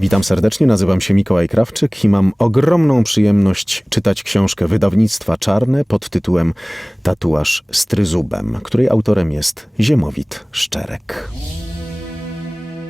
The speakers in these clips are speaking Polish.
Witam serdecznie, nazywam się Mikołaj Krawczyk i mam ogromną przyjemność czytać książkę wydawnictwa Czarne pod tytułem Tatuaż z tryzubem, której autorem jest Ziemowit Szczerek.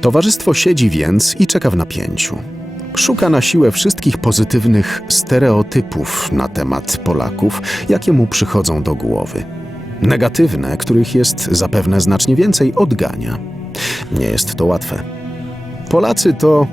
Towarzystwo siedzi więc i czeka w napięciu. Szuka na siłę wszystkich pozytywnych stereotypów na temat Polaków, jakie mu przychodzą do głowy. Negatywne, których jest zapewne znacznie więcej, odgania. Nie jest to łatwe. Polacy to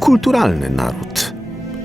kulturalny naród.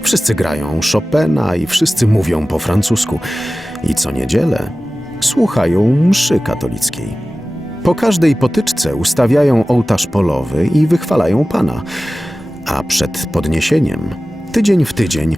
Wszyscy grają Chopina i wszyscy mówią po francusku. I co niedzielę słuchają mszy katolickiej. Po każdej potyczce ustawiają ołtarz polowy i wychwalają Pana, a przed podniesieniem, tydzień w tydzień,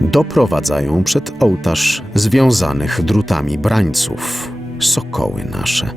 doprowadzają przed ołtarz związanych drutami brańców, sokoły nasze.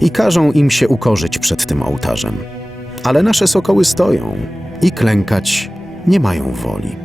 I każą im się ukorzyć przed tym ołtarzem. Ale nasze sokoły stoją i klękać nie mają woli.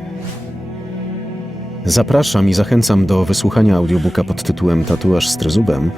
Zapraszam i zachęcam do wysłuchania audiobooka pod tytułem Tatuaż z tryzubem,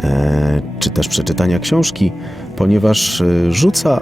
e, czy też przeczytania książki, ponieważ e, rzuca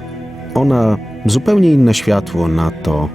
ona zupełnie inne światło na to,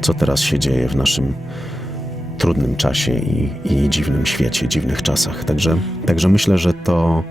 co teraz się dzieje w naszym trudnym czasie i, i dziwnym świecie, dziwnych czasach. Także, także myślę, że to,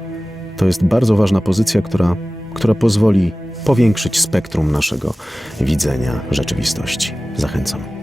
to jest bardzo ważna pozycja, która, która pozwoli powiększyć spektrum naszego widzenia rzeczywistości. Zachęcam.